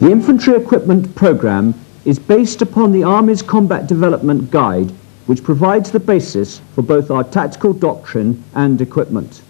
The infantry equipment program is based upon the Army's Combat Development Guide, which provides the basis for both our tactical doctrine and equipment.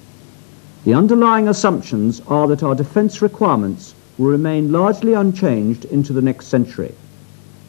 The underlying assumptions are that our defence requirements will remain largely unchanged into the next century.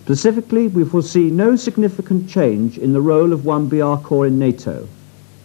Specifically, we foresee no significant change in the role of 1BR Corps in NATO,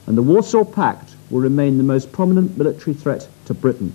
and the Warsaw Pact will remain the most prominent military threat to Britain.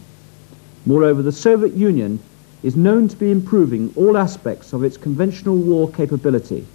Moreover, the Soviet Union is known to be improving all aspects of its conventional war capability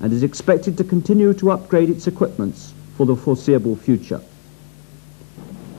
and is expected to continue to upgrade its equipments for the foreseeable future.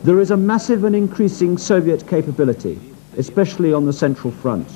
There is a massive and increasing Soviet capability, especially on the Central Front.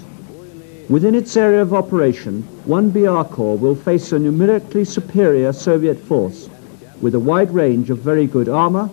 Within its area of operation, 1BR Corps will face a numerically superior Soviet force with a wide range of very good armour,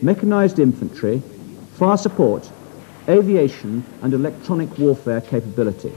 mechanized infantry, fire support, aviation and electronic warfare capability.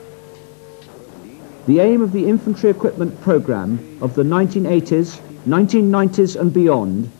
The aim of the infantry equipment program of the 1980s, 1990s and beyond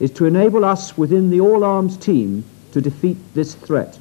is to enable us within the all-arms team to defeat this threat.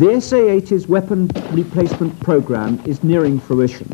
The SA-80's weapon replacement program is nearing fruition.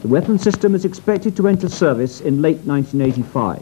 The weapon system is expected to enter service in late 1985.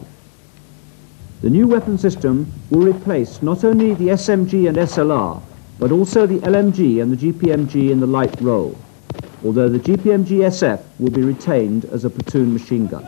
The new weapon system will replace not only the SMG and SLR, but also the LMG and the GPMG in the light role, although the GPMG SF will be retained as a platoon machine gun.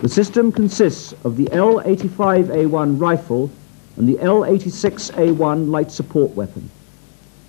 The system consists of the L85A1 rifle and the L86A1 light support weapon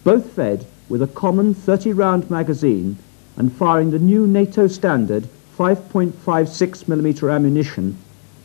both fed with a common 30-round magazine and firing the new NATO standard 5.56mm ammunition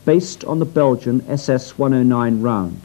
based on the Belgian SS-109 round.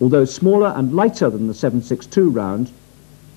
Although smaller and lighter than the 7.62 round,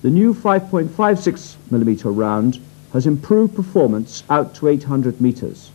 the new 5.56mm round has improved performance out to 800 metres.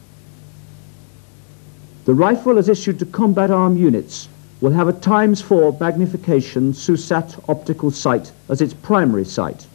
The rifle is issued to combat arm units will have a times 4 magnification SUSAT optical sight as its primary sight,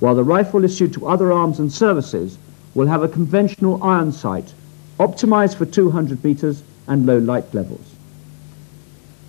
while the rifle issued to other arms and services will have a conventional iron sight, optimized for 200 meters and low light levels.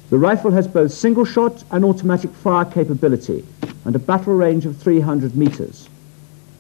The rifle has both single shot and automatic fire capability and a battle range of 300 meters,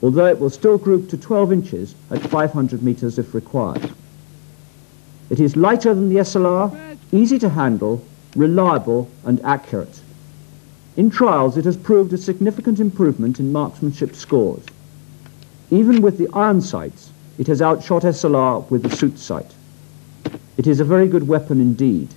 although it will still group to 12 inches at 500 meters if required. It is lighter than the SLR, easy to handle, reliable and accurate. In trials, it has proved a significant improvement in marksmanship scores. Even with the iron sights, it has outshot SLR with the SUIT sight. It is a very good weapon indeed.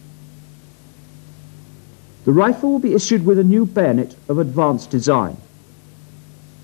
The rifle will be issued with a new bayonet of advanced design.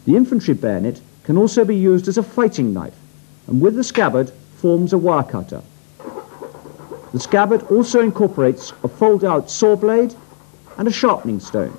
The infantry bayonet can also be used as a fighting knife, and with the scabbard forms a wire cutter. The scabbard also incorporates a fold-out saw blade and a sharpening stone.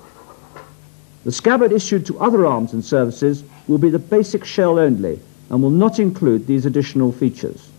The scabbard issued to other arms and services will be the basic shell only and will not include these additional features.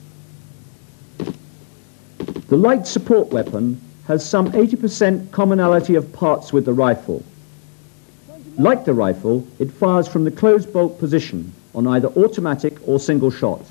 The light support weapon has some 80% commonality of parts with the rifle. Like the rifle, it fires from the closed bolt position on either automatic or single shot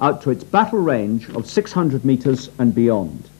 out to its battle range of 600 meters and beyond.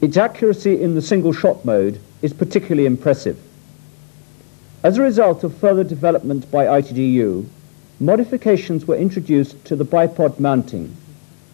Its accuracy in the single shot mode is particularly impressive. As a result of further development by ITDU, modifications were introduced to the bipod mounting,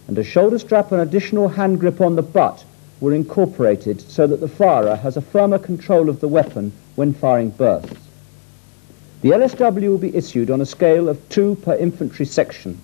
and a shoulder strap and additional hand grip on the butt were incorporated so that the firer has a firmer control of the weapon when firing bursts. The LSW will be issued on a scale of two per infantry section.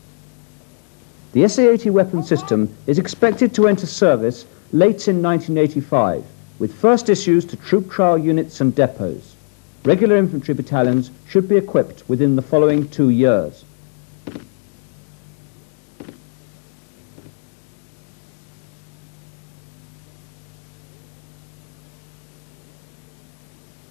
The SA-80 weapon system is expected to enter service late in 1985, with first issues to troop trial units and depots. Regular infantry battalions should be equipped within the following two years.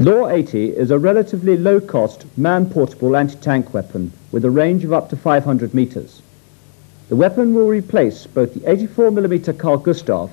LAW 80 is a relatively low-cost, man-portable anti-tank weapon with a range of up to 500 meters. The weapon will replace both the 84mm Carl Gustaf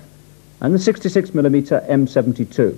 and the 66mm M72.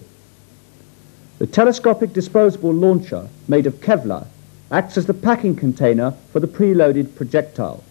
The telescopic disposable launcher, made of Kevlar, acts as the packing container for the preloaded projectile.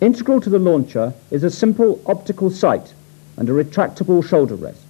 Integral to the launcher is a simple optical sight and a retractable shoulder rest.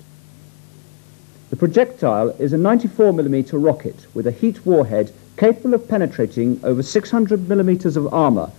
The projectile is a 94mm rocket with a heat warhead capable of penetrating over 600mm of armour,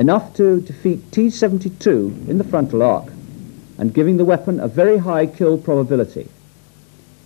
enough to defeat T-72 in the frontal arc, and giving the weapon a very high kill probability.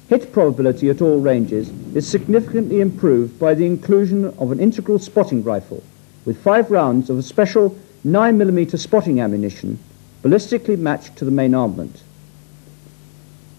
Hit probability at all ranges is significantly improved by the inclusion of an integral spotting rifle with five rounds of a special 9mm spotting ammunition ballistically matched to the main armament.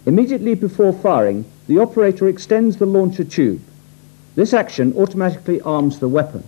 Immediately before firing, the operator extends the launcher tube. This action automatically arms the weapon.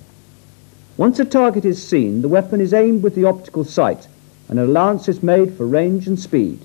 Once a target is seen, the weapon is aimed with the optical sight and an allowance is made for range and speed.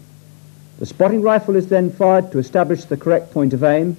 The spotting rifle is then fired to establish the correct point of aim,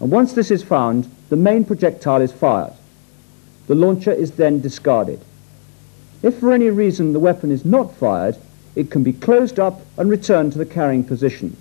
and once this is found, the main projectile is fired. The launcher is then discarded. If for any reason the weapon is not fired, it can be closed up and returned to the carrying position.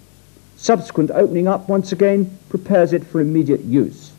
Subsequent opening up once again prepares it for immediate use.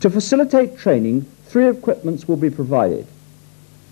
To facilitate training, three equipments will be provided.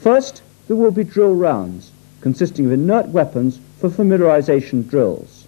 First, there will be drill rounds, consisting of inert weapons for familiarization drills.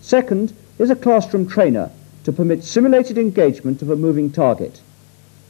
Second is a classroom trainer to permit simulated engagement of a moving target.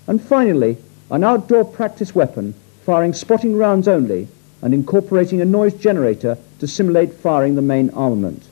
And finally, an outdoor practice weapon firing spotting rounds only and incorporating a noise generator to simulate firing the main armament.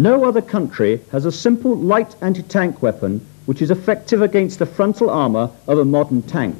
No other country has a simple light anti-tank weapon which is effective against the frontal armor of a modern tank.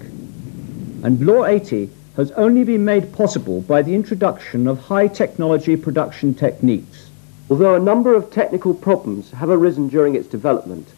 And Law 80 has only been made possible by the introduction of high technology production techniques. Although a number of technical problems have arisen during its development,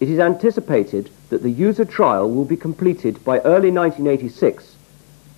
it is anticipated that the user trial will be completed by early 1986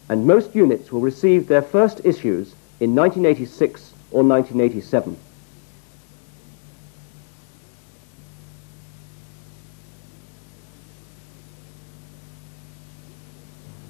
and most units will receive their first issues in 1986 or 1987.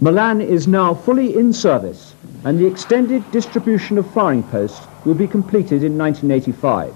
Milan is now fully in service and the extended distribution of firing posts will be completed in 1985.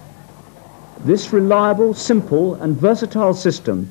This reliable, simple and versatile system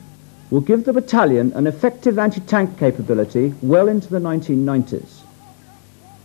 will give the battalion an effective anti-tank capability well into the 1990s.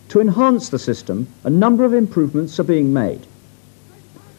To enhance the system, a number of improvements are being made.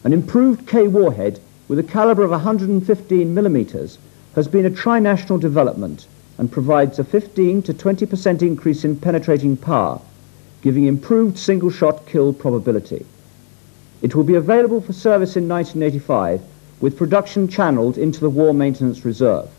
An improved K warhead with a caliber of 115 millimeters has been a trinational development and provides a 15 to 20% increase in penetrating power, giving improved single-shot kill probability. It will be available for service in 1985 with production channeled into the War Maintenance Reserve.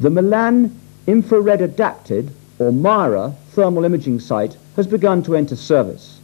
The Milan Infrared Adapted, or MIRA, thermal imaging sight has begun to enter service.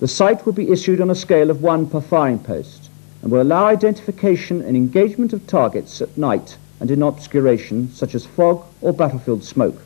The sight will be issued on a scale of one per firing post and will allow identification and engagement of targets at night and in obscuration such as fog or battlefield smoke.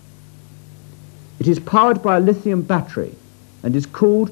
It is powered by a lithium battery and is cooled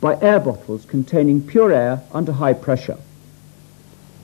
by air bottles containing pure air under high pressure.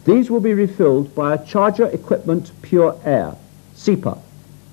These will be refilled by a Charger Equipment Pure Air, CEPA,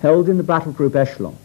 held in the battle group echelon.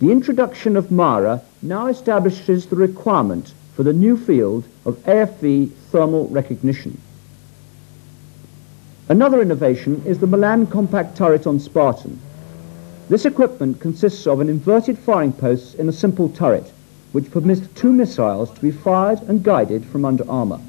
The introduction of MIRA now establishes the requirement for the new field of AFV thermal recognition. Another innovation is the Milan compact turret on Spartan. This equipment consists of an inverted firing post in a simple turret, which permits two missiles to be fired and guided from under armour.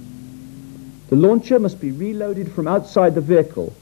The launcher must be reloaded from outside the vehicle,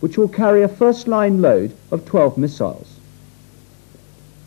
which will carry a first-line load of 12 missiles.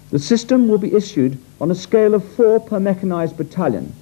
The system will be issued on a scale of four per mechanized battalion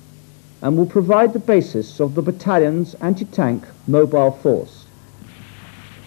and will provide the basis of the battalion's anti-tank mobile force.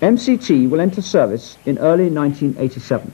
MCT will enter service in early 1987.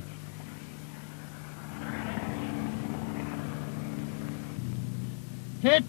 Hit!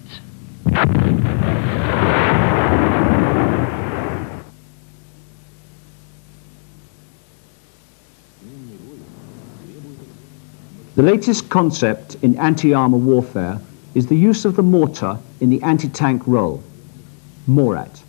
The latest concept in anti-armor warfare is the use of the mortar in the anti-tank role, MORAT.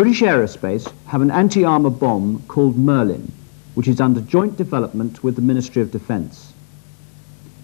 British Aerospace have an anti-armour bomb called Merlin, which is under joint development with the Ministry of Defence.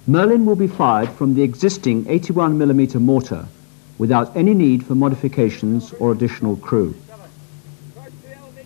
Merlin will be fired from the existing 81mm mortar without any need for modifications or additional crew.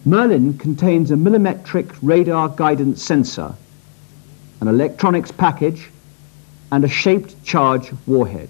Merlin contains a millimetric radar guidance sensor, an electronics package, and a shaped charge warhead.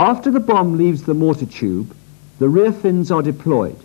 After the bomb leaves the mortar tube, the rear fins are deployed.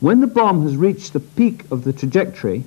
When the bomb has reached the peak of the trajectory,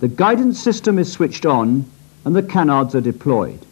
the guidance system is switched on and the canards are deployed.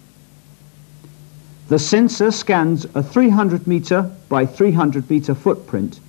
The sensor scans a 300 meter by 300 meter footprint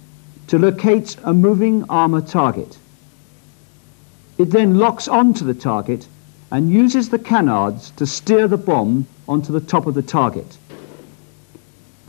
to locate a moving armor target. It then locks onto the target and uses the canards to steer the bomb onto the top of the target.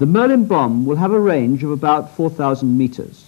The Merlin bomb will have a range of about 4,000 meters.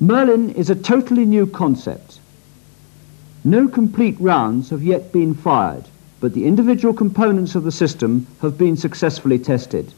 Merlin is a totally new concept. No complete rounds have yet been fired, but the individual components of the system have been successfully tested.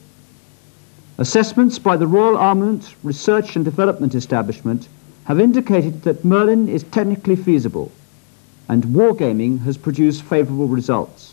Assessments by the Royal Armament Research and Development Establishment have indicated that Merlin is technically feasible, and wargaming has produced favourable results.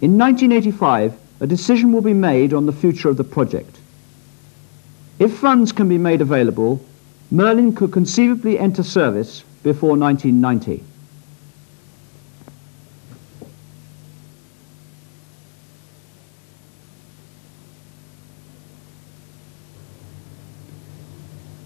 In 1985, a decision will be made on the future of the project. If funds can be made available, Merlin could conceivably enter service before 1990.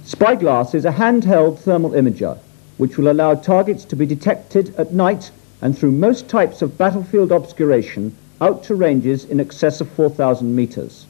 Spyglass is a handheld thermal imager which will allow targets to be detected at night and through most types of battlefield obscuration out to ranges in excess of 4,000 metres.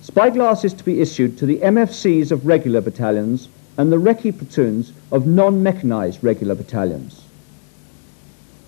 Spyglass is to be issued to the MFCs of regular battalions and the recce platoons of non-mechanized regular battalions.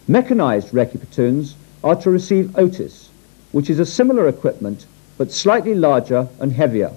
Mechanized recce platoons are to receive Otis, which is a similar equipment but slightly larger and heavier.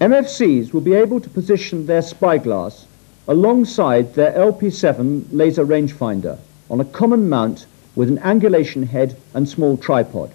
MFCs will be able to position their spyglass alongside their LP7 laser rangefinder on a common mount with an angulation head and small tripod.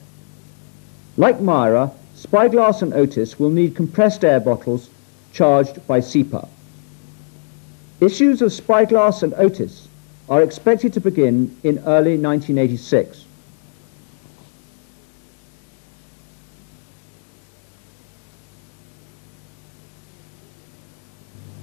Like MIRA, Spyglass and Otis will need compressed air bottles charged by CEPA. Issues of Spyglass and Otis are expected to begin in early 1986.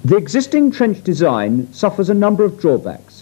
The existing trench design suffers a number of drawbacks.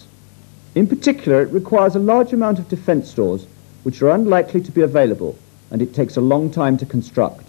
In particular, it requires a large amount of defence stores, which are unlikely to be available, and it takes a long time to construct.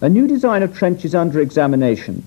A new design of trench is under examination,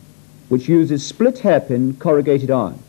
which uses split hairpin corrugated iron.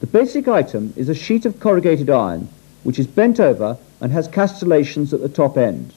The basic item is a sheet of corrugated iron, which is bent over and has castellations at the top end.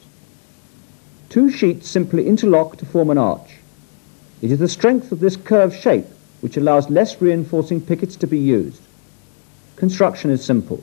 Two sheets simply interlock to form an arch. It is the strength of this curved shape which allows less reinforcing pickets to be used. Construction is simple.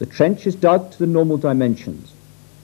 The trench is dug to the normal dimensions.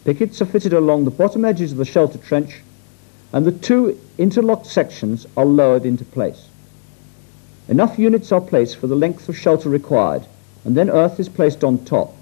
Pickets are fitted along the bottom edges of the shelter trench and the two interlocked sections are lowered into place. Enough units are placed for the length of shelter required and then earth is placed on top.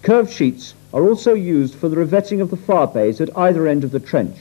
Curved sheets are also used for the revetting of the fire bays at either end of the trench.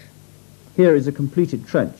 Here is a completed trench.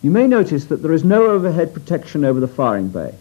You may notice that there is no overhead protection over the firing bay.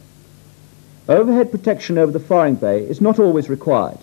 Overhead protection over the firing bay is not always required.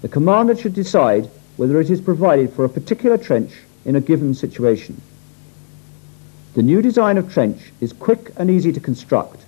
The commander should decide whether it is provided for a particular trench in a given situation. The new design of trench is quick and easy to construct.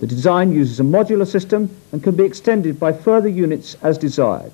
The design uses a modular system and can be extended by further units as desired.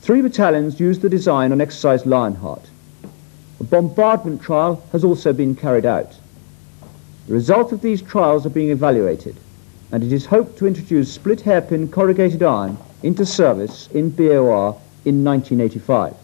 Three battalions used the design on exercise Lionheart. A bombardment trial has also been carried out. The results of these trials are being evaluated and it is hoped to introduce split hairpin corrugated iron into service in BOR in 1985.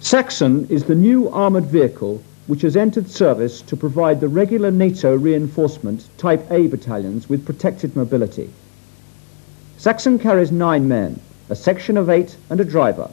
Saxon is the new armoured vehicle which has entered service to provide the regular NATO reinforcement Type A battalions with protected mobility. Saxon carries nine men, a section of eight and a driver.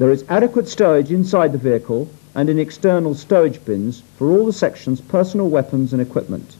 There is adequate stowage inside the vehicle and in external stowage bins for all the section's personal weapons and equipment,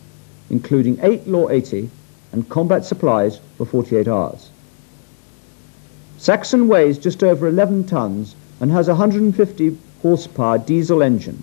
including 8 Law 80 and combat supplies for 48 hours. Saxon weighs just over 11 tons and has a 150 horsepower diesel engine.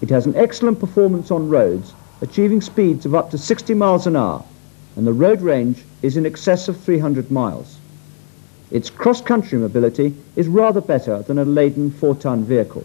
It has an excellent performance on roads achieving speeds of up to 60 miles an hour, and the road range is in excess of 300 miles. Its cross-country mobility is rather better than a laden four-ton vehicle.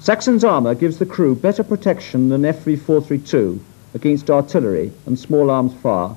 Saxon's armour gives the crew better protection than FV432 against artillery and small arms fire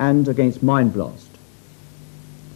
and against mine blast.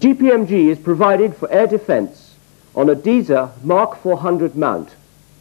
GPMG is provided for air defence on a Deezer Mark 400 mount,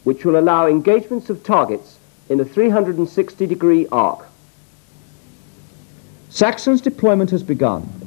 which will allow engagements of targets in a 360 degree arc. Saxon's deployment has begun.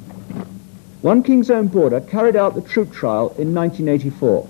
One King's Own Border carried out the troop trial in 1984.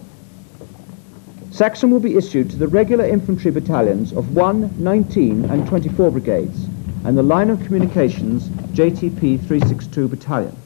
Saxon will be issued to the regular infantry battalions of 1, 19 and 24 brigades and the line of communications JTP 362 battalion.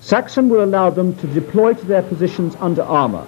Saxon will allow them to deploy to their positions under armour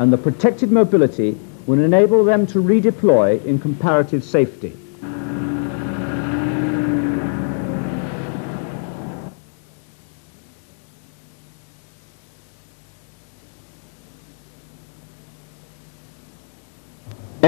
and the protected mobility will enable them to redeploy in comparative safety.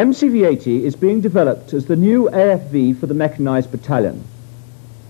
MCV-80 is being developed as the new AFV for the mechanised battalion.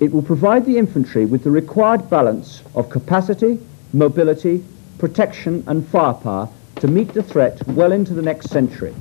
It will provide the infantry with the required balance of capacity, mobility, protection and firepower to meet the threat well into the next century.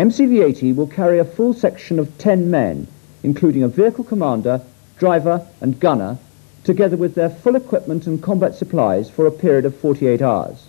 MCV-80 will carry a full section of 10 men, including a vehicle commander, driver and gunner, together with their full equipment and combat supplies for a period of 48 hours.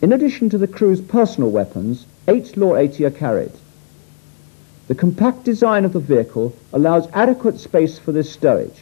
In addition to the crew's personal weapons, eight Law 80 are carried. The compact design of the vehicle allows adequate space for this stowage.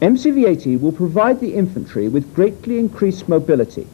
MCV-80 will provide the infantry with greatly increased mobility.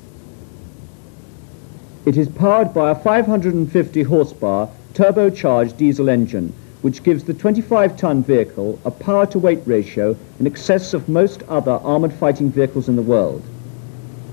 It is powered by a 550 horsepower turbocharged diesel engine, which gives the 25-ton vehicle a power-to-weight ratio in excess of most other armoured fighting vehicles in the world.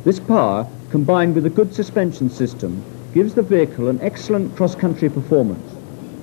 This power, combined with a good suspension system, gives the vehicle an excellent cross-country performance,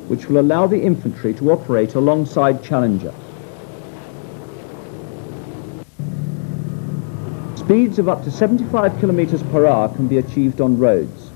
which will allow the infantry to operate alongside Challenger. Speeds of up to 75 kilometers per hour can be achieved on roads.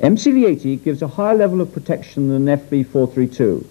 MCV-80 gives a higher level of protection than FV432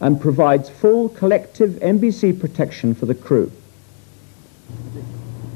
and provides full collective NBC protection for the crew.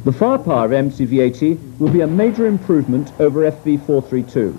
The firepower of MCV-80 will be a major improvement over FV432.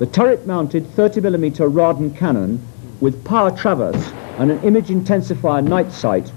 The turret-mounted 30mm Rarden cannon with power traverse and an image intensifier night sight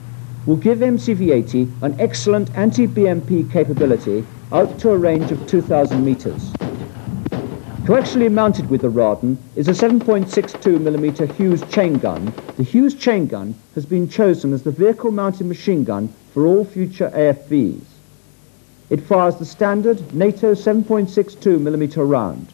will give MCV-80 an excellent anti-BMP capability out to a range of 2,000 meters. Coaxially mounted with the Rarden is a 7.62mm Hughes chain gun. The Hughes chain gun has been chosen as the vehicle-mounted machine gun for all future AFVs. It fires the standard NATO 7.62mm round.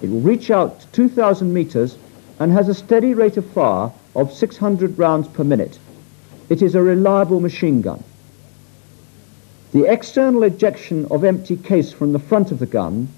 It will reach out to 2,000 meters and has a steady rate of fire of 600 rounds per minute. It is a reliable machine gun. The external ejection of empty case from the front of the gun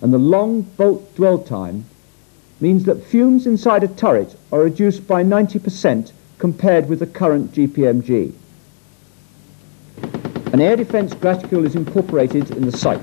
and the long bolt dwell time means that fumes inside a turret are reduced by 90% compared with the current GPMG. An air defence graticule is incorporated in the site.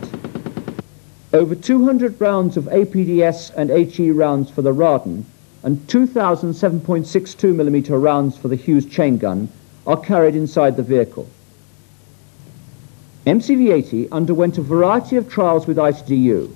Over 200 rounds of APDS and HE rounds for the Rarden and 2,000 7.62mm rounds for the Hughes chain gun are carried inside the vehicle. MCV-80 underwent a variety of trials with ITDU.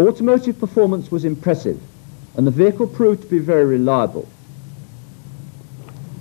Automotive performance was impressive, and the vehicle proved to be very reliable.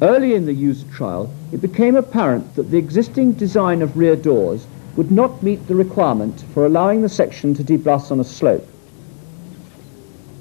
Early in the user trial, it became apparent that the existing design of rear doors would not meet the requirement for allowing the section to debus on a slope.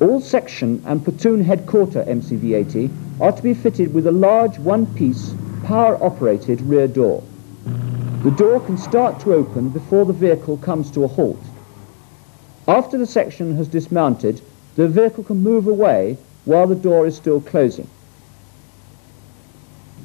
All section and platoon headquarter MCV-80 are to be fitted with a large one-piece power-operated rear door. The door can start to open before the vehicle comes to a halt. After the section has dismounted, the vehicle can move away while the door is still closing.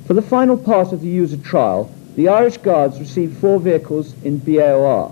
For the final part of the user trial, the Irish Guards received four vehicles in BAOR.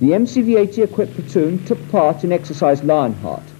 The MCV-80 equipped platoon took part in exercise Lionheart.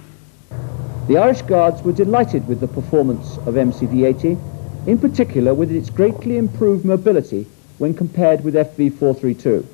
The Irish Guards were delighted with the performance of MCV-80 in particular with its greatly improved mobility when compared with FV432.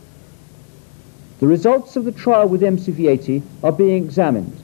The results of the trial with MCV-80 are being examined,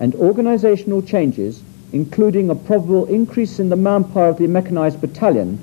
and organisational changes, including a probable increase in the manpower of the mechanised battalion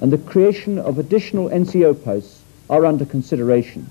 and the creation of additional NCO posts, are under consideration.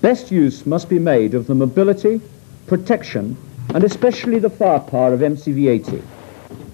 Best use must be made of the mobility, protection, and especially the firepower of MCV-80,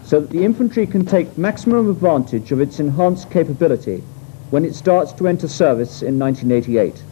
so that the infantry can take maximum advantage of its enhanced capability when it starts to enter service in 1988.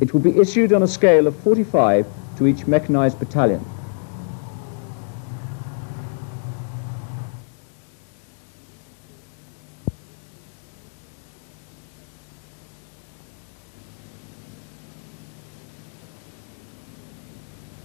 It will be issued on a scale of 45 to each mechanised battalion.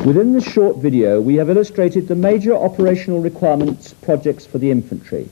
Within this short video, we have illustrated the major operational requirements projects for the infantry,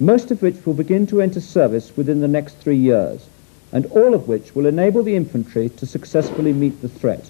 most of which will begin to enter service within the next three years, and all of which will enable the infantry to successfully meet the threat.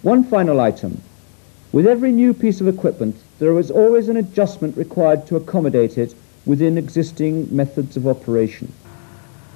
One final item. With every new piece of equipment, there is always an adjustment required to accommodate it within existing methods of operation.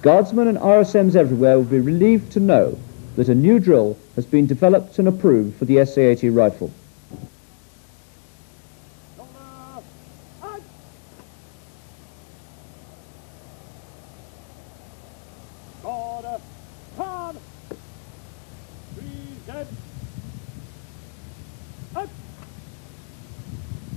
Guardsmen and RSMs everywhere will be relieved to know that a new drill has been developed and approved for the SA-80 rifle.